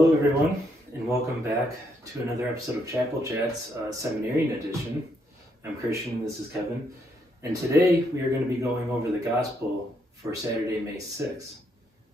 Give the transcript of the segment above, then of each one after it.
Hello, everyone, and welcome back to another episode of Chapel Chats, uh, Seminarian Edition. I'm Christian, this is Kevin, and today we are going to be going over the Gospel for Saturday, May 6th.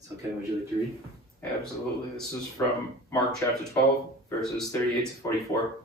So, Kevin, would you like to read? Absolutely. This is from Mark chapter 12, verses 38 to 44.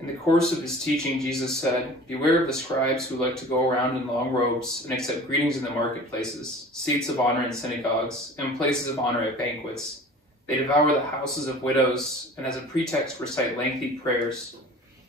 In the course of his teaching, Jesus said, Beware of the scribes who like to go around in long robes and accept greetings in the marketplaces, seats of honor in synagogues, and places of honor at banquets. They devour the houses of widows, and as a pretext recite lengthy prayers.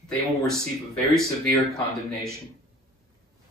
They will receive a very severe condemnation.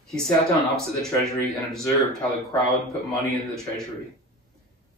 He sat down opposite the treasury and observed how the crowd put money into the treasury.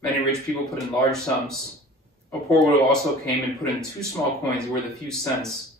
Many rich people put in large sums. A poor widow also came and put in two small coins worth a few cents.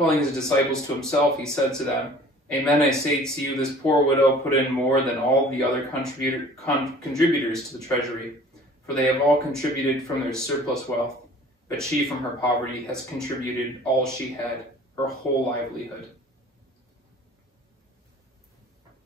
Calling his disciples to himself, he said to them, Amen, I say to you, this poor widow put in more than all the other contributor, con- contributors to the treasury, for they have all contributed from their surplus wealth. But she, from her poverty, has contributed all she had, her whole livelihood.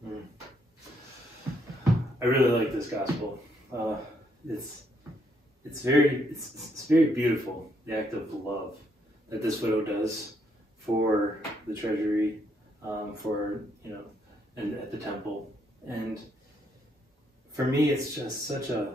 Mm. I really like this gospel. Uh, it's it's very it's, it's very beautiful. The act of love that this widow does for the treasury, um, for you know, and at the temple. And for me, it's just such a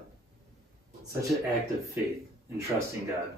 such an act of faith and trusting God,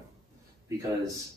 because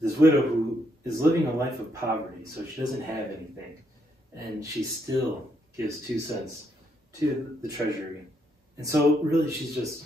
this widow who is living a life of poverty, so she doesn't have anything, and she still gives two cents to the treasury, and so really she's just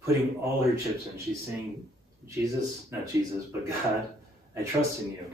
putting all her chips in. She's saying, Jesus, not Jesus, but God, I trust in you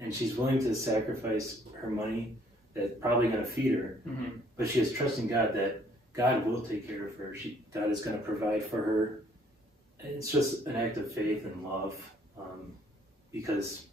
and she's willing to sacrifice her money that's probably going to feed her, mm-hmm. but she is trusting God that God will take care of her. She, God is going to provide for her. It's just an act of faith and love um, because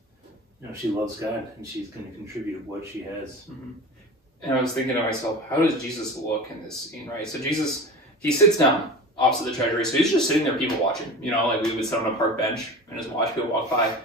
you know she loves God and she's going to contribute what she has. Mm-hmm. And I was thinking to myself, how does Jesus look in this scene, right? So Jesus, he sits down opposite the treasury, so he's just sitting there, people watching. You know, like we would sit on a park bench and just watch people walk by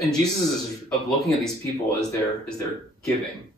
and Jesus is of looking at these people as they're as they're giving.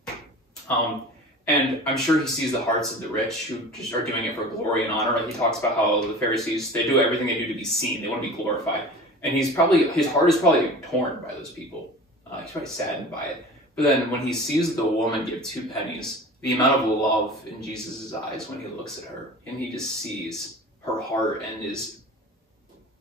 Um, and I'm sure he sees the hearts of the rich who just are doing it for glory and honor. Like he talks about how the Pharisees they do everything they do to be seen. They want to be glorified. And he's probably his heart is probably torn by those people. Uh, he's probably saddened by it. But then when he sees the woman give two pennies, the amount of love in Jesus' eyes when he looks at her, and he just sees her heart and is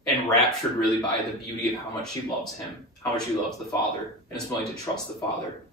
enraptured really by the beauty of how much she loves him how much he loves the Father and is willing to trust the Father.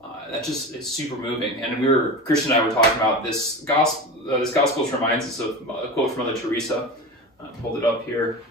Uh, that just is super moving. And we were Christian and I were talking about this gospel. Uh, this gospel reminds us of a quote from Mother Teresa. I pulled it up here.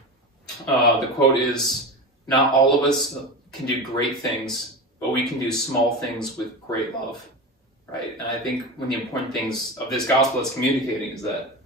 Uh, the quote is, "Not all of us can do great things, but we can do small things with great love." Right. And I think one of the important things of this gospel that's communicating is that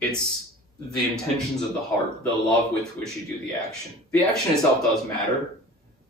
it's the intentions of the heart, the love with which you do the action. The action itself does matter,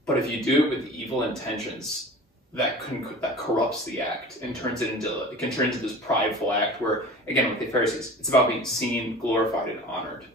but if you do it with evil intentions, that con- that corrupts the act and turns it into it can turn into this prideful act where again with the Pharisees, it's about being seen, glorified, and honored.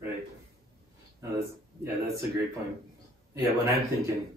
Right. No, that's yeah, that's a great point. Yeah, when I'm thinking,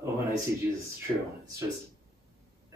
oh, when I see Jesus, it's true. It's just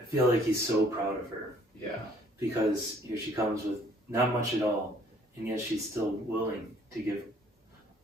I feel like he's so proud of her. Yeah. Because here she comes with not much at all, and yet she's still willing to give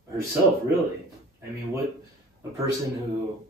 herself. Really, I mean, what person who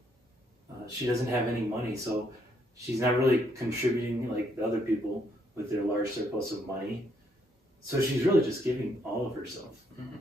uh, she doesn't have any money, so she's not really contributing like the other people with their large surplus of money. So she's really just giving all of herself mm-hmm.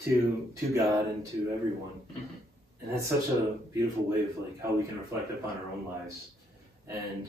to to God and to everyone. Mm-hmm. And that's such a beautiful way of like how we can reflect upon our own lives. And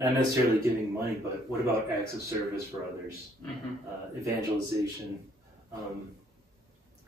not necessarily giving money, but what about acts of service for others, mm-hmm. uh, evangelization um,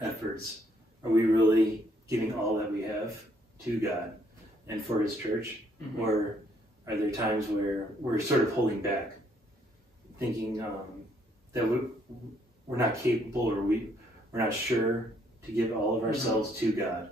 efforts? Are we really giving all that we have to God and for His church? Mm-hmm. Or are there times where we're sort of holding back, thinking um, that we, we're not capable or we, we're not sure to give all of mm-hmm. ourselves mm-hmm. to God?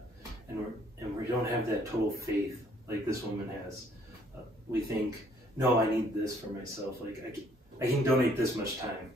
And, we're, and we don't have that total faith like this woman has. Uh, we think, no, I need this for myself. Like, I can, I can donate this much time,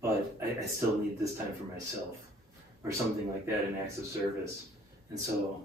but I, I still need this time for myself or something like that in acts of service. And so,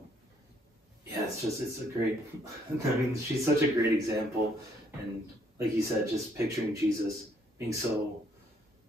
yeah, it's just, it's a great, I mean, she's such a great example. And like you said, just picturing Jesus being so,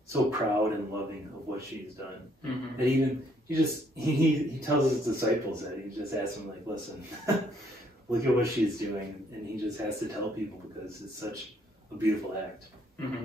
so proud and loving of what she's done Mm-hmm. that even he just he he tells his disciples that he just asks them like, listen, look at what she's doing, and he just has to tell people because it's such a beautiful act. hmm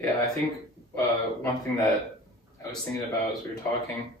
Yeah, I think uh, one thing that I was thinking about as we were talking,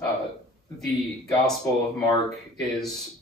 uh, the Gospel of Mark is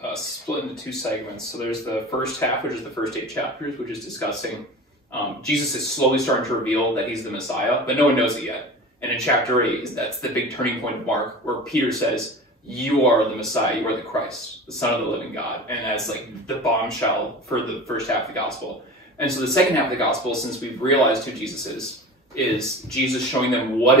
uh, split into two segments. So there's the first half, which is the first eight chapters, which is discussing um, Jesus is slowly starting to reveal that he's the Messiah, but no one knows it yet. And in chapter eight, that's the big turning point of Mark, where Peter says, "You are the Messiah. You are the Christ, the Son of the living God," and that's like the bombshell for the first half of the Gospel. And so the second half of the gospel, since we've realized who Jesus is, is Jesus showing them what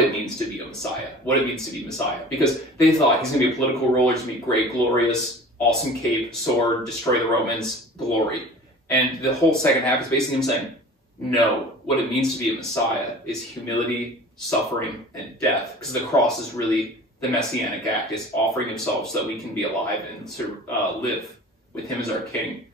it means to be a Messiah, what it means to be Messiah. Because they thought he's going to be a political ruler, he's going to be great, glorious, awesome cape, sword, destroy the Romans, glory. And the whole second half is basically him saying, no, what it means to be a Messiah is humility, suffering, and death. Because the cross is really the messianic act, is offering himself so that we can be alive and to uh, live with him as our king.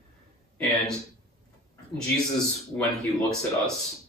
And Jesus, when he looks at us,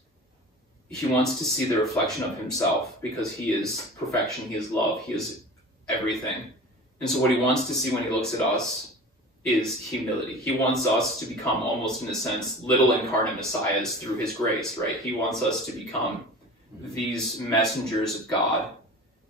he wants to see the reflection of himself because he is perfection, he is love, he is everything. And so, what he wants to see when he looks at us is humility. He wants us to become almost, in a sense, little incarnate messiahs through his grace, right? He wants us to become these messengers of God.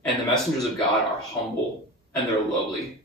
And the messengers of God are humble and they're lowly.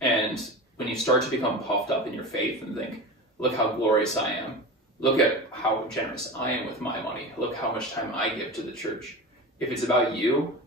And when you start to become puffed up in your faith and think, look how glorious I am, look at how generous I am with my money, look how much time I give to the church. If it's about you,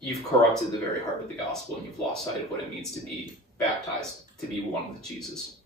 you've corrupted the very heart of the gospel and you've lost sight of what it means to be baptized, to be one with Jesus.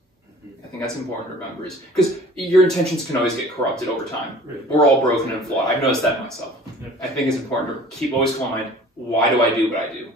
Mm-hmm. I think that's important to remember is because your intentions can always get corrupted over time. Right. We're all broken and flawed. I've noticed that myself. Yep. I think it's important to keep always in mind why do I do what I do?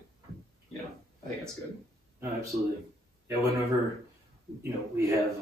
You know, I think that's good. No, absolutely. Yeah, whenever you know we have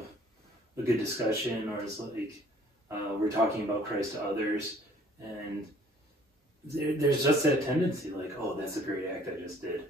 a good discussion, or it's like uh, we're talking about Christ to others, and there, there's just that tendency, like, oh, that's a great act I just did,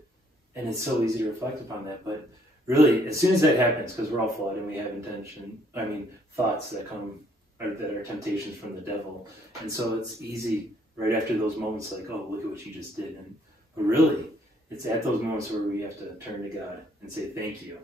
and it's so easy to reflect upon that. But really, as soon as that happens, because we're all flawed and we have intention, I mean, thoughts that come or that are temptations from the devil, and so it's easy right after those moments, like, oh, look at what you just did, and but really, it's at those moments where we have to turn to God and say thank you,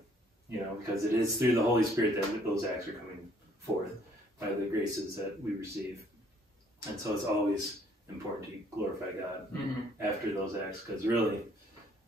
you know, because it is through the Holy Spirit that those acts are coming forth by the graces that we receive. And so it's always important to glorify God Mm-hmm. after those acts because really,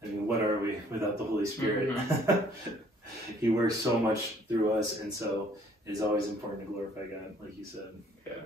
I mean, what are we without the Holy Spirit? he works so much through us, and so it is always important to glorify God, like you said. Yeah.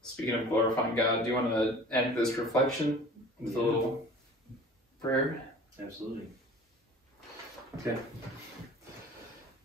Speaking of glorifying God, do you want to end this reflection with a little prayer? Absolutely. Okay.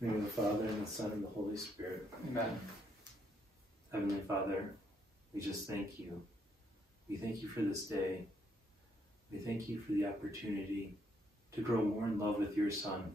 In the name of the Father, and the Son, and the Holy Spirit. Amen. Heavenly Father, we just thank you. We thank you for this day. We thank you for the opportunity to grow more in love with your Son.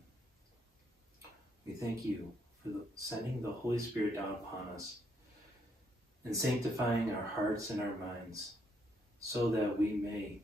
We thank you for the, sending the Holy Spirit down upon us and sanctifying our hearts and our minds so that we may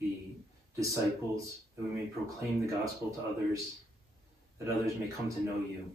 be disciples, that we may proclaim the gospel to others, that others may come to know you.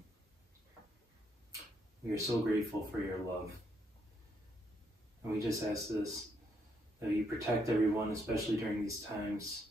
We are so grateful for your love. And we just ask this that you protect everyone, especially during these times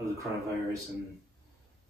of the coronavirus and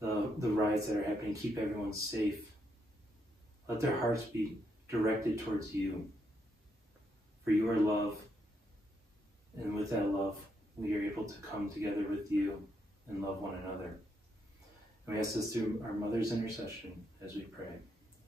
the, the riots that are happening. Keep everyone safe. Let their hearts be directed towards you for your love. And with that love, we are able to come together with you and love one another. And we ask this through our mother's intercession as we pray.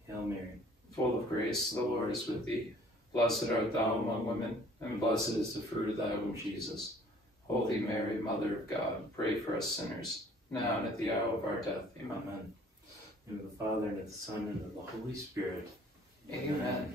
Hail Mary. Full of grace, the Lord is with thee. Blessed art thou among women, and blessed is the fruit of thy womb, Jesus. Holy Mary, Mother of God, pray for us sinners, now and at the hour of our death. Amen. Amen. In the name of the Father, and of the Son, and of the Holy Spirit. Amen.